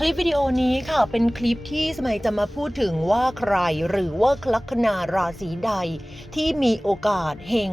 คลิปวิดีโอนี้ค่ะเป็นคลิปที่สมัยจะมาพูดถึงว่าใครหรือว่าลัคนาราศีใด ที่มีโอกาสเฮง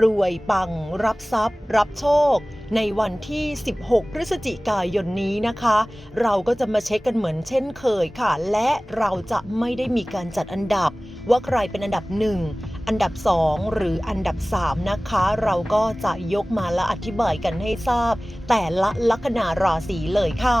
รวยปัง รับทรัพย์ รับโชค ในวันที่ 16 พฤศจิกายนนี้นะคะ เราก็จะมาเช็คกันเหมือนเช่นเคยค่ะ และเราจะไม่ได้มีการจัดอันดับ ว่าใครเป็นอันดับ 1 อันดับ 2 หรืออันดับ 3 นะคะ เราก็จะยกมาและอธิบายกันให้ทราบ แต่ละลัคนาราศีเลยค่ะ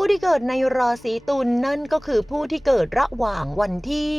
ผู้ที่เกิดในราศีตุลนั่นก็คือผู้ที่เกิดระหว่างวันที่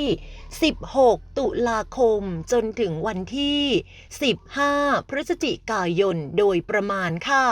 16 ตุลาคม จนถึงวันที่ 15 พฤศจิกายนโดยประมาณค่ะ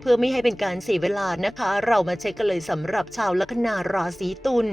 เพื่อไม่ให้เป็นการเสียเวลานะคะ เรามาเช็คกันเลยสำหรับชาวลัคนาราศีตุล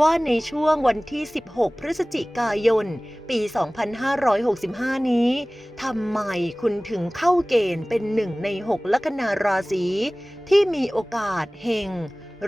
ว่าในช่วงวันที่ 16 พฤศจิกายน ปี 2565 นี้ทำไมคุณถึงเข้าเกณฑ์เป็นหนึ่งใน 6 ลัคนาราศีที่มีโอกาสเฮง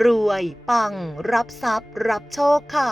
รวยปัง รับทรัพย์ รับโชคค่ะ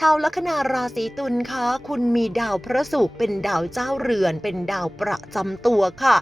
ชาวลัคนาราศีตุลคะคุณมีดาวพระศุกร์เป็นดาวเจ้าเรือน เป็นดาวประจำตัวค่ะ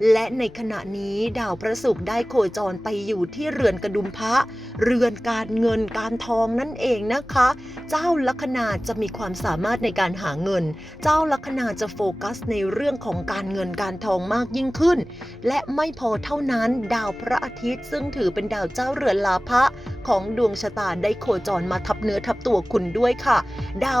และในขณะนี้ดาวพระศุกร์ได้โคจรไปอยู่ที่เรือนกระดุมพระ เรือนการเงินการทองนั่นเองนะคะ เจ้าลัคนาจะมีความสามารถในการหาเงิน เจ้าลัคนาจะโฟกัสในเรื่องของการเงินการทองมากยิ่งขึ้น และไม่พอเท่านั้นดาวพระอาทิตย์ซึ่งถือเป็นดาวเจ้าเรือนลาภะของดวงชะตาได้โคจรมาทับเนื้อทับตัวคุณด้วยค่ะ ดาว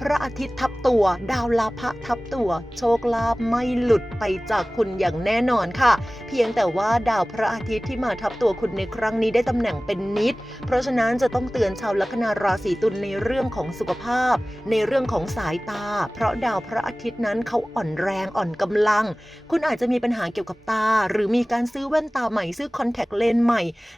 พระอาทิตย์ทับตัว ดาวลาภะทับตัว โชคลาภไม่หลุดไปจากคุณอย่างแน่นอนค่ะ เพียงแต่ว่าดาวพระอาทิตย์ที่มาทับตัวคุณในครั้งนี้ได้ตำแหน่งเป็นนิด เพราะฉะนั้นจะต้องเตือนชาวลัคนาราศีตุลในเรื่องของสุขภาพ ในเรื่องของสายตา เพราะดาวพระอาทิตย์นั้นเขาอ่อนแรงอ่อนกำลัง คุณอาจจะมีปัญหาเกี่ยวกับตา หรือมีการซื้อแว่นตาใหม่ซื้อคอนแทคเลนส์ใหม่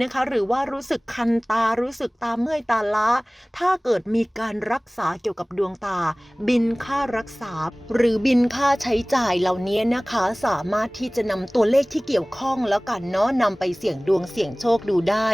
นะคะ หรือว่ารู้สึกคันตารู้สึกตาเมื่อยตาล้า ถ้าเกิดมีการรักษาเกี่ยวกับดวงตา บินค่ารักษา หรือบินค่าใช้จ่ายเหล่านี้นะคะ สามารถที่จะนำตัวเลขที่เกี่ยวข้องแล้วกันเนาะนำไปเสี่ยงดวงเสี่ยงโชคดูได้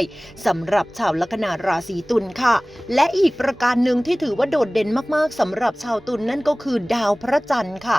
สำหรับชาวลัคนาราศีตุลค่ะ และอีกประการหนึ่งที่ถือว่าโดดเด่นมากๆสำหรับชาวตุลนั่นก็คือดาวพระจันทร์ค่ะ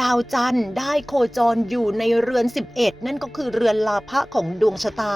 ดาวจันทร์ได้โคจรอยู่ในเรือน 11 นั่นก็คือเรือนลาภะของดวงชะตา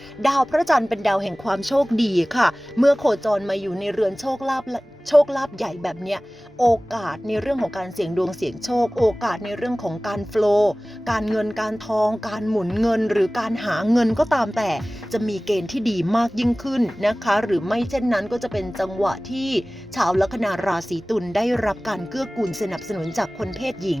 ดาวพระจันทร์เป็นดาวแห่งความโชคดีค่ะ เมื่อโคจรมาอยู่ในเรือนโชคลาภ โชคลาภใหญ่แบบเนี้ยโอกาสในเรื่องของการเสี่ยงดวงเสี่ยงโชค โอกาสในเรื่องของการโฟลว์การเงินการทอง การหมุนเงิน หรือการหาเงินก็ตามแต่ จะมีเกณฑ์ที่ดีมากยิ่งขึ้นนะคะ หรือไม่เช่นนั้นก็จะเป็นจังหวะที่ชาวลัคนาราศีตุลได้รับการเกื้อกูลสนับสนุนจากคนเพศหญิง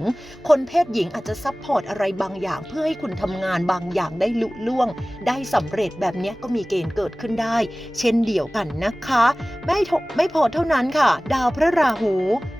คนเพศหญิงอาจจะซัพพอร์ตอะไรบางอย่าง เพื่อให้คุณทำงานบางอย่างได้ลุล่วง ได้สำเร็จแบบเนี้ยก็มีเกณฑ์เกิดขึ้นได้ เช่นเดียวกันนะคะ ไม่ไม่พอเท่านั้นค่ะ ดาวพระราหู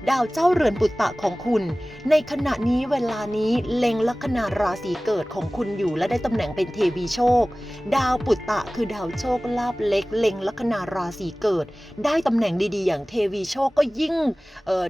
ดาวเจ้าเรือนปุตตะของคุณ ในขณะนี้เวลานี้เล็งลัคนาราศีเกิดของคุณอยู่และได้ตำแหน่งเป็นเทวีโชค ดาวปุตตะคือดาวโชคลาภเล็ก เล็งลัคนาราศีเกิด ได้ตำแหน่งดีๆ อย่างเทวีโชคก็ยิ่ง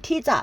ที่จะ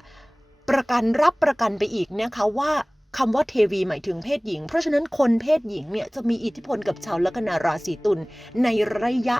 ประกันรับประกันไปอีกนะคะว่า คำว่าเทวีหมายถึงเพศหญิง เพราะฉะนั้นคนเพศหญิงเนี่ยจะมีอิทธิพลกับชาวลัคนาราศีตุลในระยะ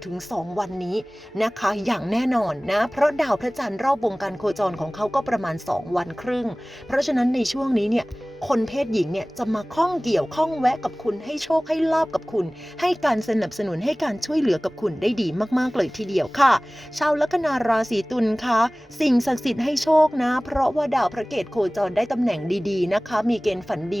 1-2 วันนี้นะคะ อย่างแน่นอนนะ เพราะดาวพระจันทร์รอบวงการโคจรของเขาก็ประมาณ 2 วันครึ่ง เพราะฉะนั้นในช่วงนี้เนี่ย คนเพศหญิงเนี่ยจะมาข้องเกี่ยวข้องแวะกับคุณให้โชคให้ลาบกับคุณ ให้การสนับสนุนให้การช่วยเหลือกับคุณได้ดีมากๆเลยทีเดียวค่ะ ชาวลัคนาราศีตุลคะสิ่งศักดิ์สิทธิ์ให้โชคนะ เพราะว่าดาวพระเกตโคจรได้ตำแหน่งดีๆนะคะ มีเกณฑ์ฝันดี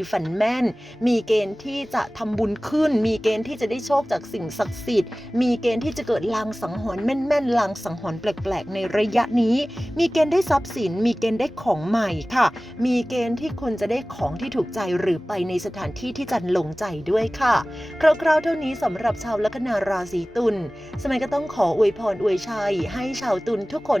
ฝันแม่น มีเกณฑ์ที่จะทำบุญขึ้น มีเกณฑ์ที่จะได้โชคจากสิ่งศักดิ์สิทธิ์ มีเกณฑ์ที่จะเกิดลางสังหรณ์แม่นๆลางสังหรณ์แปลกๆ ในระยะนี้ มีเกณฑ์ได้ทรัพย์สิน มีเกณฑ์ได้ของใหม่ค่ะ มีเกณฑ์ที่คุณจะได้ของของที่ถูกใจหรือไปในสถานที่ที่จันลงใจด้วยค่ะ คร่าวๆเท่านี้สำหรับชาวลัคนาราศีตุลสมัยก็ต้องขออวยพรอวยชัย ให้ชาวตุลทุกคน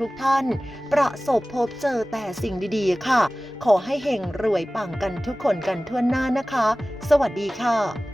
ทุกท่าน ประสบพบเจอแต่สิ่งดีๆค่ะ ขอให้เฮงรวยปังกันทุกคนกันทั่วหน้านะคะ สวัสดีค่ะ